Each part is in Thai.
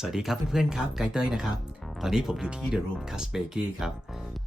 สวัสดีครับเพื่อนๆครับไกด์เต้ยนะครับ ตอนนี้ผมอยู่ที่ The Room c a s b a k y ครับ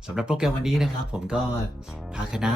สำหรับโปรแกรมวันนี้นะครับ ผมก็พาคณะ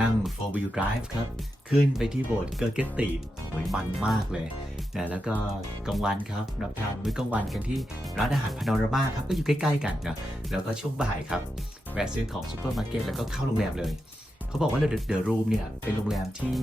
นั่ง4 wheel drive ครับ ขึ้นไปที่โบสถ์เกิร์เกตติโอ้ยมันมากเลยนะแล้วก็กลางวันครับรับทานมื้อกลางวันกันที่ร้านอาหารพานอรามาครับ ก็อยู่ใกล้ๆกันนะแล้วก็ช่วงบ่ายครับ แวะซื้อของซูเปอร์มาร์เก็ตแล้วก็เข้าโรงแรมเลย เขาบอกว่า The, The Room เนี่ยเป็นโรงแรมที่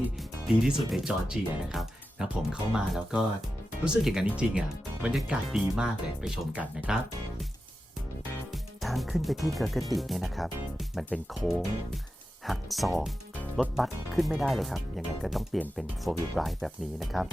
ดีที่สุดในจอร์เจียนะครับแล้วผมเข้ามาแล้วก็ รู้สึกอย่างนั้นจริงๆอะบรรยากาศดีมากเลยไปชมกันนะครับ ทางขึ้นไปที่เกอร์เกติเนี่ยนะครับ มันเป็นโค้ง หักศอกรถบัสขึ้นไม่ได้เลยครับ ยังไงก็ต้องเปลี่ยนเป็น4 wheel drive แบบนี้นะครับ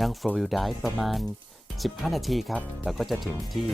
นั่ง4 wheel drive ประมาณ 15 นาทีครับ แล้วก็จะถึงที่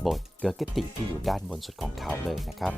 โบสถ์เกอร์เกติที่อยู่ด้านบนสุดของเขาเลยนะครับ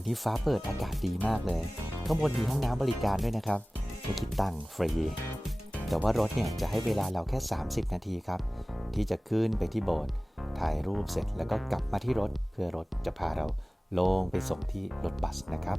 วันนี้ฟ้าเปิดอากาศดีมากเลย ข้างบนมีห้องน้ำบริการด้วยนะครับไม่คิดตังค์ฟรี แต่ว่ารถเนี่ยจะให้เวลาเราแค่ 30 นาทีครับ ที่จะขึ้นไปที่โบสถ์ถ่ายรูปเสร็จแล้วก็กลับมาที่รถ เพื่อรถจะพาเราลงไปส่งที่รถบัสนะครับ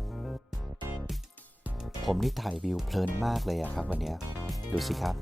ผมนี่ถ่ายวิวเพลินมากเลยอะครับ วันนี้ดูสิครับ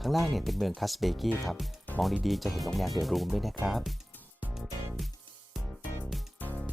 ข้างล่างเนี่ยเป็นเมืองคัสเบกี้ครับ มองดีๆจะเห็นโรงแรมเดอะรูมด้วยนะครับ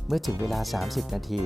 เมื่อถึงเวลา 30 นาที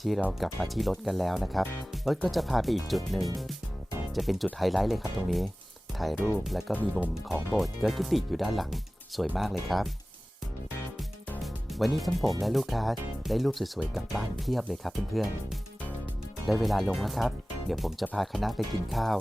ที่เรากลับมาที่รถกันแล้วนะครับ รถก็จะพาไปอีกจุดหนึ่ง จะเป็นจุดไฮไลท์เลยครับตรงนี้ ถ่ายรูปแล้วก็มีมุมของโบสถ์เกิร์กิติอยู่ด้านหลัง สวยมากเลยครับ วันนี้ทั้งผมและลูกค้าได้รูปสวยๆกลับบ้านเพียบเลยครับเพื่อนๆ ได้เวลาลงแล้วครับ เดี๋ยวผมจะพาคณะไปกินข้าว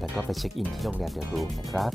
แล้วก็ไปเช็คอินที่โรงแรมเดอะรูมนะครับ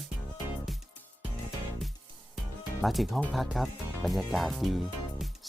มาถึงห้องพักครับ บรรยากาศดี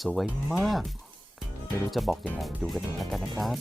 สวยมาก ไม่รู้จะบอกยังไงดูกันเองแล้วกันนะครับ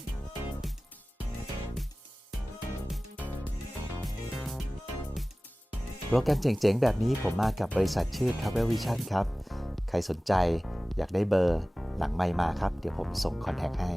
โปรแกรมเจ๋งๆ แบบนี้ผมมากับบริษัทชื่อ Travel Vision ครับ ใครสนใจอยากได้เบอร์หลังไม่มาครับ เดี๋ยวผมส่งคอนแทคให้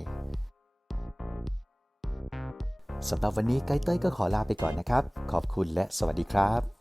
สำหรับวันนี้ไกด์เต้ยก็ขอลาไปก่อนนะครับ ขอบคุณและสวัสดีครับ